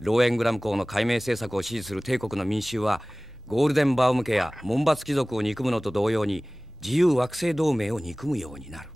ローエングラム校の解明政策を支持する帝国の民衆はゴールデンバウム家や門閥貴族を憎むのと同様に自由惑星同盟を憎むようになる。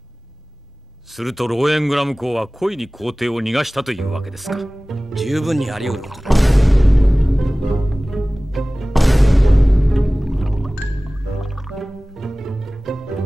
するとローエングラム公は恋に皇帝を逃がしたというわけですか。十分にあり得ることだ。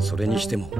それにしても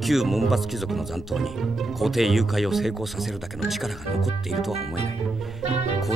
旧門閥貴族の残党に皇帝誘拐を成功させるだけの力が残っているとは思えない。皇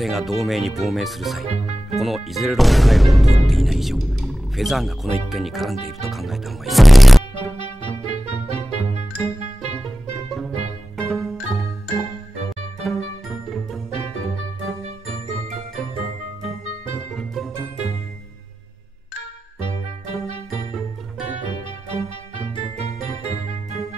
帝が同盟に亡命する際このイゼレロの回路を通っていない以上フェザーンがこの一件に絡んでいると考えた方がいい。